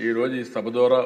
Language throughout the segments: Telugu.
ఈరోజు ఈ సభ ద్వారా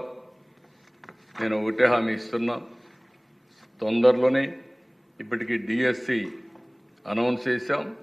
నేను ఒకటే హామీ ఇస్తున్నా. తొందరలోనే ఇప్పటికీ డిఎస్సి అనౌన్స్ చేశాం.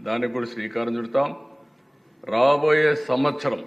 దానికి కూడా శ్రీకారం చుడతాం. రాబోయే సంవత్సరం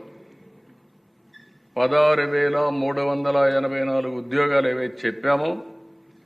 పదహారు వేల మూడు వందల ఎనభై నాలుగు ఉద్యోగాలు ఏవైతే చెప్పామో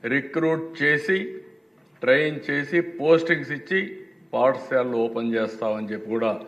రిక్రూట్ చేసి ట్రైన్ చేసి పోస్టింగ్స్ ఇచ్చి పాఠశాలలు ఓపెన్ చేస్తామని చెప్పి కూడా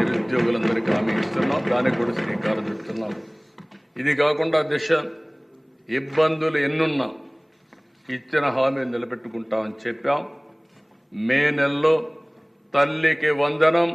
నిరుద్యోగులందరికీ హామీ ఇస్తున్నాం. దానికి కూడా శ్రీకారం చుడుతున్నాం ఇది కాకుండా దిశ ఇబ్బందులు ఎన్నున్నా ఇచ్చిన హామీ నిలబెట్టుకుంటామని చెప్పాం. మే నెలలో తల్లికి వందనం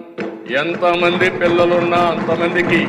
ఎంతమంది పిల్లలున్నా అంతమందికి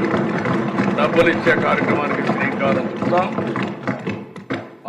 డబ్బులు ఇచ్చే కార్యక్రమానికి శ్రీకారం చుడతాం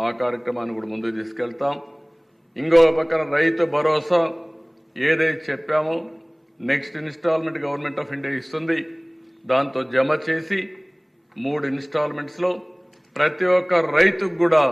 ఆ కార్యక్రమాన్ని కూడా ముందుకు తీసుకెళ్తాం. ఇంకో పక్కన రైతు భరోసా ఏదైతే చెప్పామో next installment government of India ఇస్తుంది. దాంతో జమ చేసి మూడు ఇన్స్టాల్మెంట్స్లో ప్రతి ఒక్క రైతుకు కూడా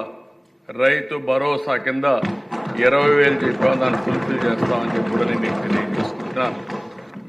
రైతు భరోసా కింద ఇరవై వేలు చెప్పాము దాన్ని ఫుల్ఫిల్ చేస్తామని చెప్పి కూడా నేను మీకు తెలియజేసుకుంటున్నాను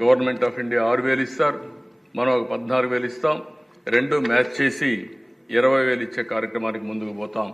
గవర్నమెంట్ ఆఫ్ ఇండియా ఆరు వేలు ఇస్తారు మనం ఒక పద్నాలుగు వేలు ఇస్తాం. రెండు మ్యాచ్ చేసి ఇరవై వేలు ఇచ్చే కార్యక్రమానికి ముందుకు పోతాం.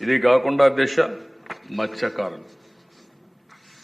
ఇది కాకుండా దిశ మత్స్యకారులు.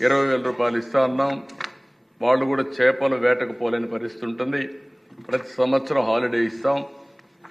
ఇరవై వేల రూపాయలు ఇస్తా అన్నాం. వాళ్ళు కూడా చేపలు వేటకు పోలేని పరిస్థితి ఉంటుంది. ప్రతి సంవత్సరం హాలిడే ఇస్తాం.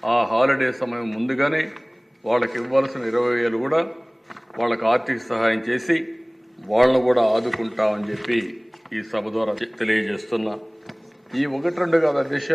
ఆ హాలిడే సమయం ముందుగానే వాళ్ళకి ఇవ్వాల్సిన ఇరవై వేలు కూడా వాళ్ళకి ఆర్థిక సహాయం చేసి వాళ్ళను కూడా ఆదుకుంటామని చెప్పి ఈ సభ ద్వారా తెలియజేస్తున్నా. ఈ ఒకటి రెండు కాదు దిశ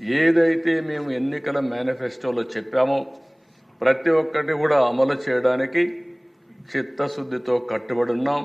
ఏదైతే మేము ఎన్నికల మేనిఫెస్టోలో చెప్పామో ప్రతి ఒక్కటి కూడా అమలు చేయడానికి చిత్తశుద్ధితో కట్టుబడి ఉన్నాం.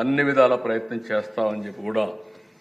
అన్ని విధాల ప్రయత్నం చేస్తామని చెప్పి కూడా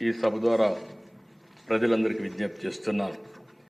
ఈ సభ ద్వారా ప్రజలందరికీ విజ్ఞప్తి చేస్తున్నాను.